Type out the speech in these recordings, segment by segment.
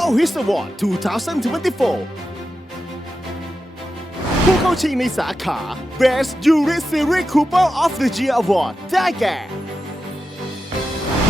Viral Hits Award 2024 ผู้เข้าชิงในสาขา Best Jury Series Cooper of the Year Award ได้แก่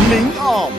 หนิงออม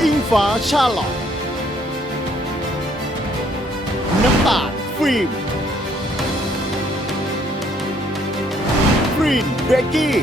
อิงฟ้าชาลอตน้ำตาลฟิล์มฟรีนเบกกี้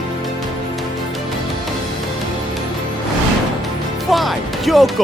โยโก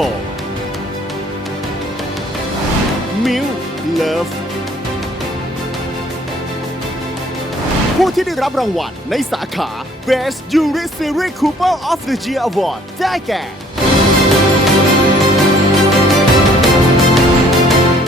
มิวเลิฟผู้ที่ได้รับรางวัลในสาขา Best Jury Series Cooper of the Year Award ได้แก่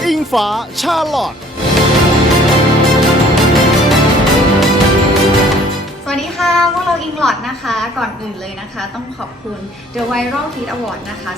อิงฟ้า ชาลอต ลอดนะคะก่อนอื่นเลยนะคะ ต้องขอบคุณ The Viral Hit Award นะคะ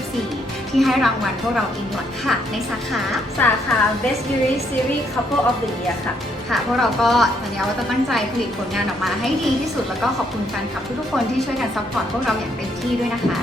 2024 ที่ให้รางวัลพวกเราอิงลอดค่ะ ในสาขาสาขา Best Jury Series Couple of the Year ค่ะ ค่ะ พวกเราก็สัญญาว่าจะตั้งใจผลิตผลงานออกมาให้ดีที่สุด แล้วก็ขอบคุณแฟนคลับทุกๆคนที่ช่วยกันซัพพอร์ตพวกเราอย่างเต็มที่ด้วยนะคะ